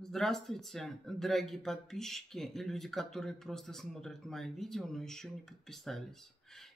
Здравствуйте, дорогие подписчики и люди, которые просто смотрят мои видео, но еще не подписались.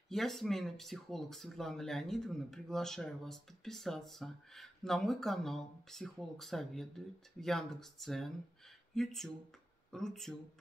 Я, семейный психолог Светлана Леонидовна, приглашаю вас подписаться на мой канал «Психолог советует» в Яндекс.Дзен, YouTube, Рутюб.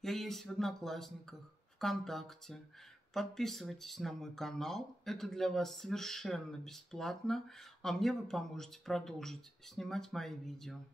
Я есть в Одноклассниках, ВКонтакте. Подписывайтесь на мой канал. Это для вас совершенно бесплатно, а мне вы поможете продолжить снимать мои видео.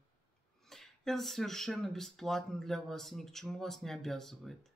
Это совершенно бесплатно для вас и ни к чему вас не обязывает.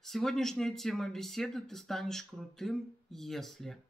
Сегодняшняя тема беседы «Ты станешь крутым, если…»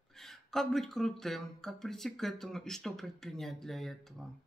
Как быть крутым, как прийти к этому и что предпринять для этого.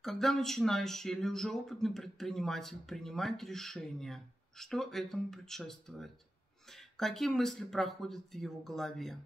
Когда начинающий или уже опытный предприниматель принимает решение, что этому предшествует? Какие мысли проходят в его голове?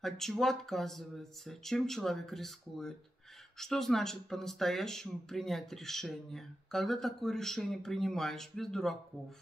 От чего отказывается? Чем человек рискует? Что значит по-настоящему принять решение? Когда такое решение принимаешь без дураков,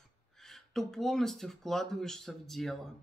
то полностью вкладываешься в дело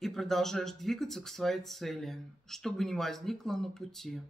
и продолжаешь двигаться к своей цели, чтобы не возникло на пути.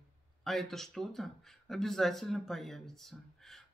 А это что-то обязательно появится.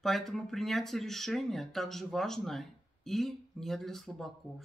Поэтому принятие решения также важно и не для слабаков.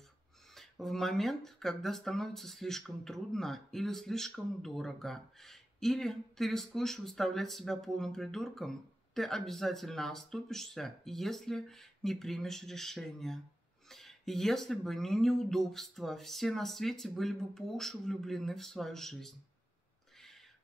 В момент, когда становится слишком трудно или слишком дорого, или ты рискуешь выставлять себя полным придурком, ты обязательно оступишься, если не примешь решение. Если бы не неудобства, все на свете были бы по уши влюблены в свою жизнь.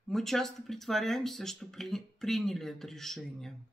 Мы часто притворяемся, что при, приняли это решение,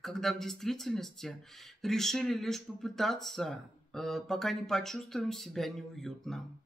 когда в действительности решили лишь попытаться, э, пока не почувствуем себя неуютно.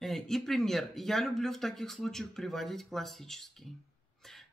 Э, и пример. Я люблю в таких случаях приводить классический.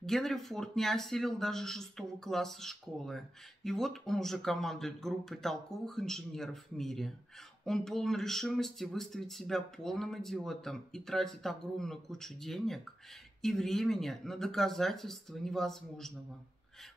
Генри Форд не осилил даже шестого класса школы. И вот он уже командует группой толковых инженеров в мире. Он полон решимости выставить себя полным идиотом и тратит огромную кучу денег и времени на доказательства невозможного.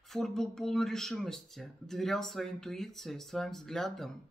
Форд был полон решимости, доверял своей интуиции, своим взглядам,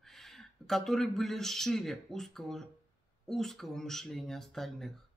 которые были шире узкого узкого мышления остальных.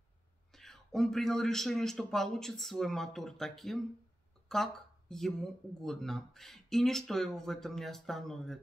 Он принял решение, что получит свой мотор таким, как ему угодно. И ничто его в этом не остановит.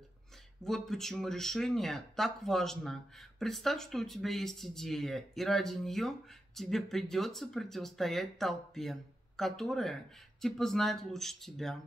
Вот почему решение так важно. Представь, что у тебя есть идея, и ради нее тебе придется противостоять толпе, которая типа знает лучше тебя.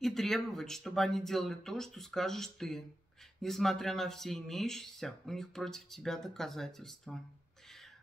И требовать, чтобы они делали то, что скажешь ты, несмотря на все имеющиеся у них против тебя доказательства.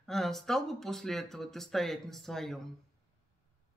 А, стал бы после этого ты стоять на своем?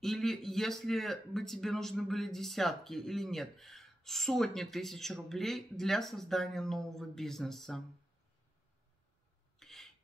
Или если бы тебе нужны были десятки или нет, сотни тысяч рублей для создания нового бизнеса.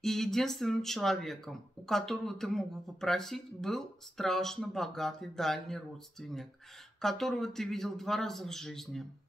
И единственным человеком, у которого ты мог бы попросить, был страшно богатый дальний родственник, которого ты видел два раза в жизни –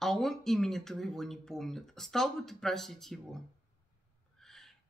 а он имени твоего не помнит, стал бы ты просить его?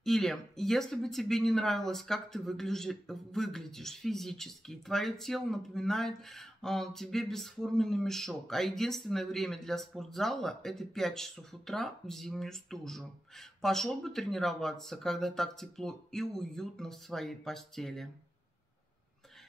Или, если бы тебе не нравилось, как ты выглядишь, выглядишь физически, и твое тело напоминает э, тебе бесформенный мешок, а единственное время для спортзала – это 5 часов утра в зимнюю стужу. Пошел бы тренироваться, когда так тепло и уютно в своей постели.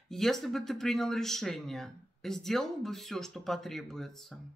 Если бы ты принял решение, сделал бы все, что потребуется –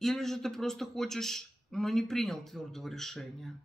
или же ты просто хочешь, но не принял твердого решения.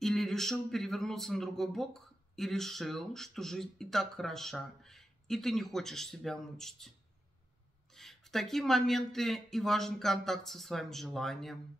Или решил перевернуться на другой бок и решил, что жизнь и так хороша, и ты не хочешь себя мучить. В такие моменты и важен контакт со своим желанием,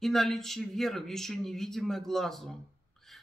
и наличие веры в еще невидимое глазу.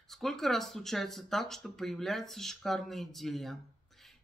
Сколько раз случается так, что появляется шикарная идея.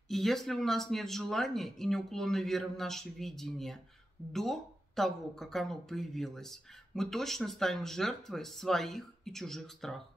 И если у нас нет желания и неуклонной веры в наше видение до того, как оно появилось, мы точно станем жертвой своих и чужих страхов.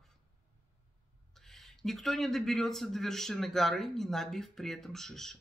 Никто не доберется до вершины горы, не набив при этом шишек.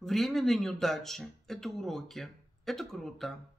Временные неудачи – это уроки, это круто.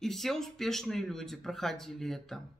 И все успешные люди проходили это.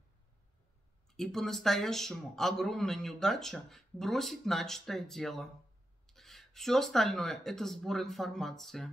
И по-настоящему огромная неудача – бросить начатое дело. Все остальное – это сбор информации.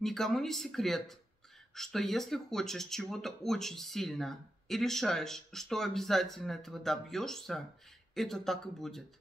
Никому не секрет, что если хочешь чего-то очень сильно и решаешь, что обязательно этого добьешься, это так и будет.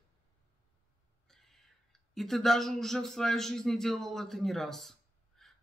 И ты даже уже в своей жизни делал это не раз.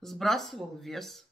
сбрасывал вес,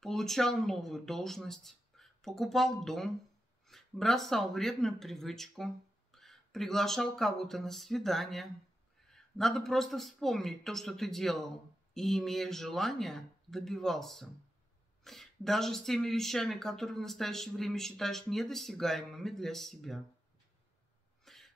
получал новую должность, покупал дом, бросал вредную привычку, приглашал кого-то на свидание. Надо просто вспомнить то, что ты делал, и, имея желание, добивался. Даже с теми вещами, которые в настоящее время считаешь недосягаемыми для себя.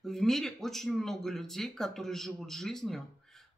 В мире очень много людей, которые живут жизнью,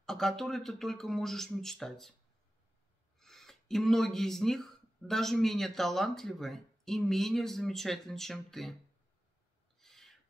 о которой ты только можешь мечтать. И многие из них даже менее талантливые и менее замечательны, чем ты.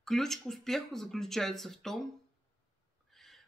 Ключ к успеху заключается в том,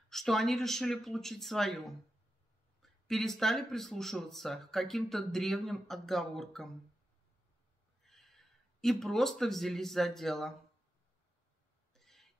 что они решили получить свое, перестали прислушиваться к каким-то древним отговоркам и просто взялись за дело.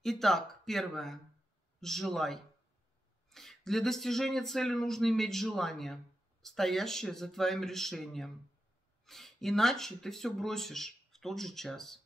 Итак, первое. Желай. Для достижения цели нужно иметь желание, стоящее за твоим решением. Иначе ты все бросишь в тот же час.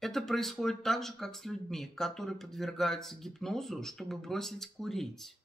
Это происходит так же, как с людьми, которые подвергаются гипнозу, чтобы бросить курить.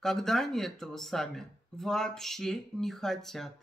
Когда они этого сами вообще не хотят.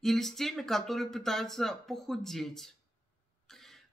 Или с теми, которые пытаются похудеть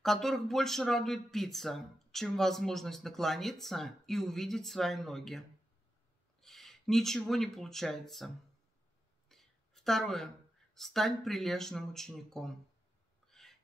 которых больше радует пицца, чем возможность наклониться и увидеть свои ноги. Ничего не получается. Второе. Стань прилежным учеником.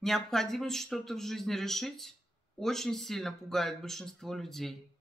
Необходимость что-то в жизни решить очень сильно пугает большинство людей.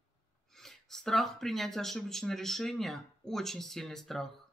Страх принять ошибочное решение – очень сильный страх.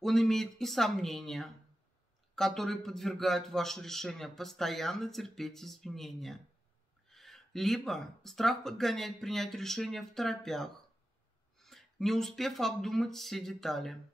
Он имеет и сомнения, которые подвергают ваше решение постоянно терпеть изменения. Либо страх подгоняет принять решение в торопях, не успев обдумать все детали.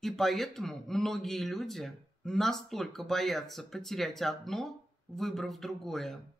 И поэтому многие люди настолько боятся потерять одно, выбрав другое,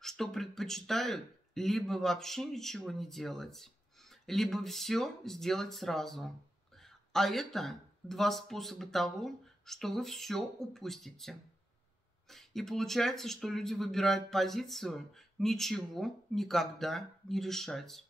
что предпочитают либо вообще ничего не делать, либо все сделать сразу. А это два способа того, что вы все упустите. И получается, что люди выбирают позицию ничего никогда не решать.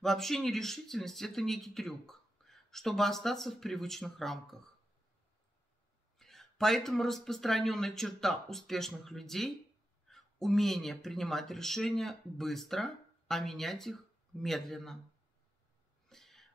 Вообще нерешительность – это некий трюк, чтобы остаться в привычных рамках. Поэтому распространенная черта успешных людей – умение принимать решения быстро, а менять их медленно.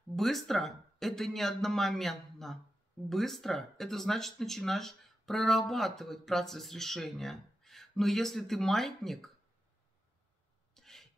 Быстро – это не одномоментно – быстро, это значит начинаешь прорабатывать процесс решения. Но если ты маятник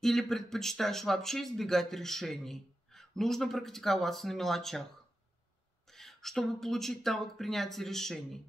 или предпочитаешь вообще избегать решений, нужно практиковаться на мелочах, чтобы получить навык принятия решений.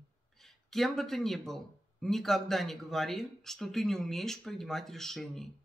Кем бы ты ни был, никогда не говори, что ты не умеешь принимать решений.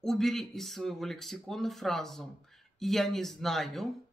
Убери из своего лексикона фразу «я не знаю»,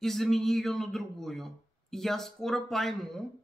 и замени ее на другую. Я скоро пойму,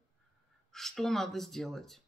что надо сделать.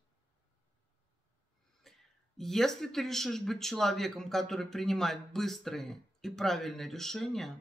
Если ты решишь быть человеком, который принимает быстрые и правильные решения,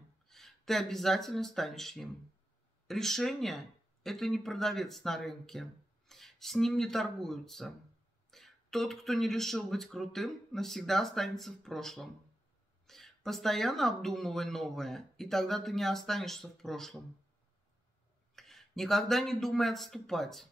ты обязательно станешь им. Решение – это не продавец на рынке. С ним не торгуются. Тот, кто не решил быть крутым, навсегда останется в прошлом. Постоянно обдумывай новое, и тогда ты не останешься в прошлом. Никогда не думай отступать,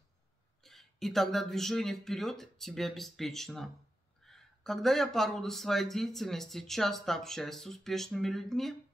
и тогда движение вперед тебе обеспечено. Когда я по роду своей деятельности часто общаюсь с успешными людьми,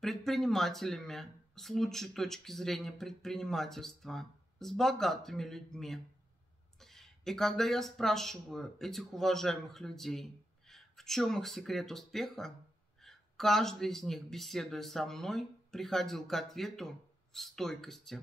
предпринимателями, с лучшей точки зрения предпринимательства, с богатыми людьми. И когда я спрашиваю этих уважаемых людей – в чем их секрет успеха? Каждый из них, беседуя со мной, приходил к ответу в стойкости.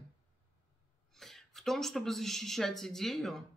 В том, чтобы защищать идею,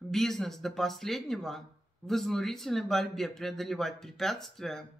бизнес до последнего, в изнурительной борьбе преодолевать препятствия,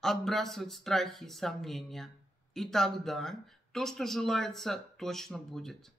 отбрасывать страхи и сомнения. И тогда то, что желается, точно будет.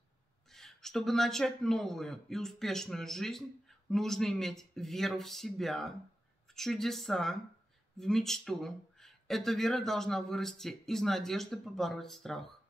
Чтобы начать новую и успешную жизнь, нужно иметь веру в себя, в чудеса, в мечту. Эта вера должна вырасти из надежды побороть страх.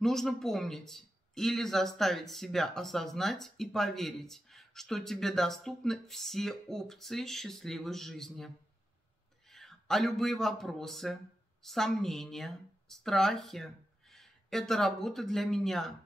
Нужно помнить или заставить себя осознать и поверить, что тебе доступны все опции счастливой жизни. А любые вопросы, сомнения, страхи – это работа для меня,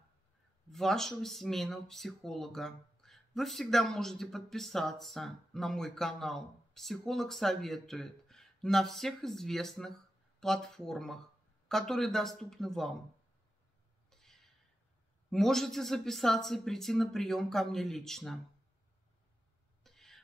вашего семейного психолога. Вы всегда можете подписаться на мой канал. Психолог советует на всех известных платформах, которые доступны вам. Можете записаться и прийти на прием ко мне лично.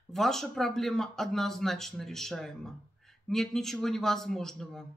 Ваша проблема однозначно решаема. Нет ничего невозможного.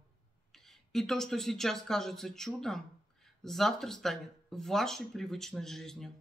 И то, что сейчас кажется чудом, завтра станет вашей привычной жизнью.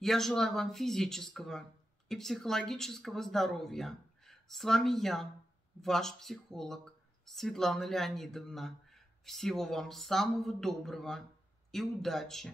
Я желаю вам физического и психологического здоровья. С вами я, ваш психолог Светлана Леонидовна. Всего вам самого доброго и удачи!